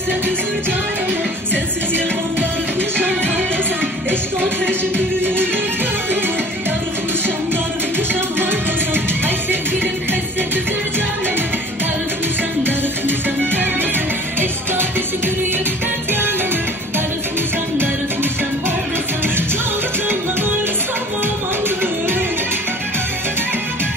hasretisin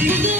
Bu dağlarda